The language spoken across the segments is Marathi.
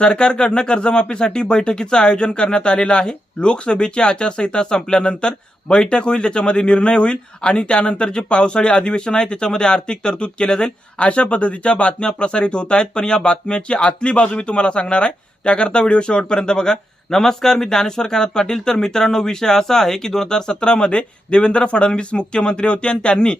सरकारकडनं कर्जमाफीसाठी बैठकीचं आयोजन करण्यात आलेलं आहे. लोकसभेची आचारसंहिता संपल्यानंतर बैठक होईल त्याच्यामध्ये निर्णय होईल आणि त्यानंतर जे पावसाळी अधिवेशन आहे त्याच्यामध्ये आर्थिक तरतूद केल्या जाईल. अशा पद्धतीच्या बातम्या प्रसारित होत आहेत. पण या बातम्याची आतली बाजू मी तुम्हाला सांगणार आहे. त्याकरता व्हिडिओ शेवटपर्यंत बघा. नमस्कार मी ज्ञानेश्वर खरात पाटील. तर मित्रांनो विषय असा आहे की दोन हजार सतरामध्ये देवेंद्र फडणवीस मुख्यमंत्री होते आणि त्यांनी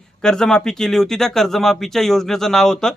कर्जमाफी केली होती. त्या कर्जमाफीच्या योजनेचं नाव होतं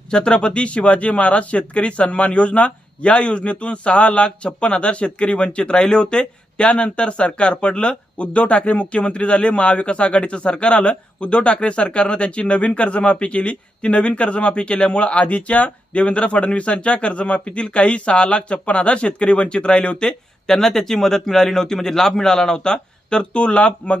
छत्रपती शिवाजी महाराज शेतकरी सन्मान योजना. या योजनेतून सहा लाख छप्पन हजार शेतकरी वंचित राहिले होते. त्यानंतर सरकार पडलं. उद्धव ठाकरे मुख्यमंत्री झाले. महाविकास आघाडीचं सरकार आलं. उद्धव ठाकरे सरकारनं त्यांची नवीन कर्जमाफी केली. ती नवीन कर्जमाफी केल्यामुळे आधीच्या देवेंद्र फडणवीसांच्या कर्जमाफीतील काही सहा लाख छप्पन हजार शेतकरी वंचित राहिले होते. त्यांना त्याची मदत मिळाली नव्हती म्हणजे लाभ मिळाला नव्हता. तर तो लाभ मग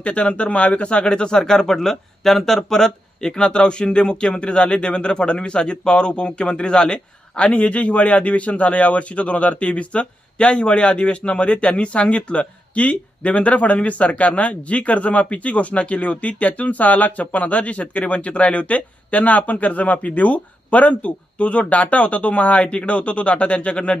त्याच्यानंतर महाविकास आघाडीचं सरकार पडलं. त्यानंतर परत एकनाथराव शिंदे मुख्यमंत्री झाले. देवेंद्र फडणवीस अजित पवार उपमुख्यमंत्री झाले. आणि हे जे हिवाळी अधिवेशन झालं या वर्षीचं दोन हजार तेवीसचं त्या हिवाळी अधिवेशनामध्ये त्यांनी सांगितलं की देवेंद्र फडणवीस सरकारनं जी कर्जमाफीची घोषणा केली होती त्यातून सहा लाख छप्पन हजार जे शेतकरी वंचित राहिले होते त्यांना आपण कर्जमाफी देऊ. परंतु तो जो डाटा होता तो महा आय टीकडे होता तो डाटा त्यांच्याकडनं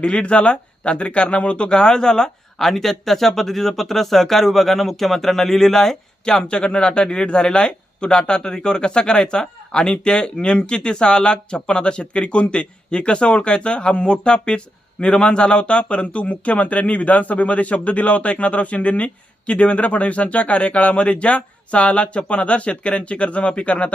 डिलीट झाला तांत्रिक कारणामुळे तो गहाळ झाला आणि त्या तशा पद्धतीचं पत्र सहकार विभागानं मुख्यमंत्र्यांना लिहिलेलं आहे की आमच्याकडनं डाटा डिलीट झालेला आहे तो डाटा आता रिकवर कसा करायचा? आणि ते नेमके ते सहा लाख छप्पन हजार शेतकरी कोणते हे कसं ओळखायचं? हा मोठा पेच निर्माण झाला होता परंतु मुख्यमंत्र्यांनी विधानसभेमध्ये शब्द दिला होता एकनाथराव शिंदेंनी की देवेंद्र फडणवीसांच्या कार्यकाळामध्ये ज्या सहा लाख छप्पन हजार शेतकऱ्यांची कर्जमाफी करण्यात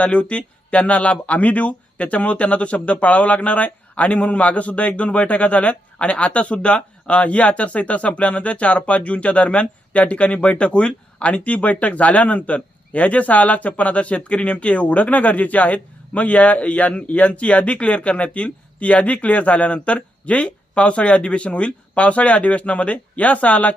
आली होती त्यांना लाभ आम्ही देऊ. त्याच्यामुळे त्यांना तो शब्द पाळावा लागणार आहे. आणि म्हणून मागे सुद्धा एक दोन बैठका झाल्यात. आणि आता सुद्धा ही आचारसंहिता संपल्यानंतर चार पाच जूनच्या दरम्यान त्या ठिकाणी बैठक होईल. आणि ती बैठक झाल्यानंतर ह्या जे सहा लाख छप्पन हजार शेतकरी नेमके हे ओळखणं गरजेचे आहेत. मग या यां- यांची यादी क्लिअर करण्यात येईल. ती यादी क्लिअर झाल्यानंतर जे पावसाळी अधिवेशन होईल पावसाळी अधिवेशनामध्ये या सहा लाख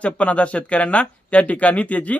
छप्पन हजार शेतकऱ्यांना त्या ठिकाणी त्याची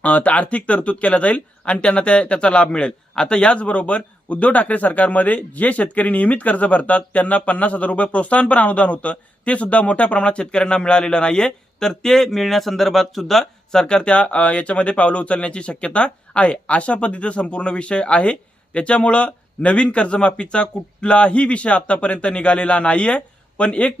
आर्थिक तरतूद केला जाईल आणि त्यांना त्या त्याचा लाभ मिळेल. आता याचबरोबर उद्धव ठाकरे सरकारमध्ये जे शेतकरी नियमित कर्ज भरतात त्यांना पन्नास हजार रुपये प्रोत्साहनपर अनुदान होतं. ते सुद्धा मोठ्या प्रमाणात शेतकऱ्यांना मिळालेलं नाहीये. तर ते मिळण्यासंदर्भात सुद्धा सरकार त्या याच्यामध्ये पावलं उचलण्याची शक्यता आहे. अशा पद्धतीचा संपूर्ण विषय आहे. त्याच्यामुळं नवीन कर्जमाफीचा कुठलाही विषय आतापर्यंत निघालेला नाहीये. पण एक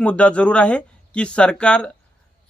मुद्दा जरूर आहे की सरकार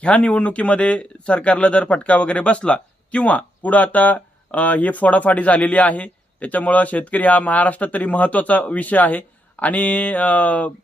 ह्या निवडणुकीमध्ये सरकारला जर फटका वगैरे बसला किंवा पुढं आता ही फोडाफाडी झालेली आहे. त्याच्यामुळं शेतकरी हा महाराष्ट्रात तरी महत्त्वाचा विषय आहे. आणि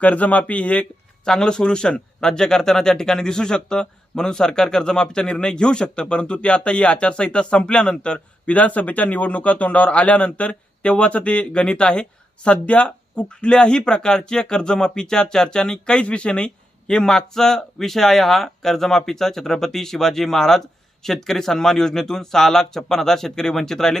कर्जमाफी हे एक चांगलं सोल्युशन राज्यकर्त्यांना त्या ठिकाणी दिसू शकतं. म्हणून सरकार कर्जमाफीचा निर्णय घेऊ शकतं. परंतु ते आता ही आचारसंहिता संपल्यानंतर विधानसभेच्या निवडणुका तोंडावर आल्यानंतर तेव्हाच ते गणित आहे. सध्या कुठल्याही प्रकारच्या कर्जमाफीच्या चर्चाने काहीच विषय नाही. हे मागचा विषय आहे हा कर्जमाफीचा. छत्रपती शिवाजी महाराज शेतकरी सन्मान योजनेतून सहा लाख छप्पन हजार शेतकरी वंचित राहिले.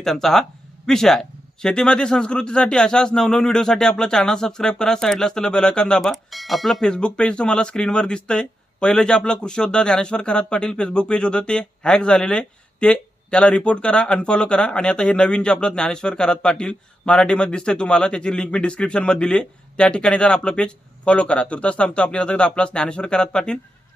त्यांचा हा विषय आहे. शेतीमाती संस्कृतीसाठी अशाच नवनवीन व्हिडिओसाठी आपला चॅनल सबस्क्राईब करा. साईडला असलेलं बेलायकन दाबा. आपलं फेसबुक पेज तुम्हाला स्क्रीनवर दिसतंय. पहिलं जे आपलं कृषी योद्धा ज्ञानेश्वर खरात पाटील फेसबुक पेज होतं ते हॅक झालेले. ते त्याला रिपोर्ट करा अनफॉलो करा. आणि आता हे नवीन जे आपलं ज्ञानेश्वर खरात पाटील मराठीमध्ये दिसतंय तुम्हाला त्याची लिंक मी डिस्क्रिप्शनमध्ये दिली आहे त्या ठिकाणी जर आपलं पेज फॉलो करा. तुर्तास थांबतो. आपल्याला आपला ज्ञानेश्वर खरात पाटील.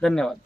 धन्यवाद.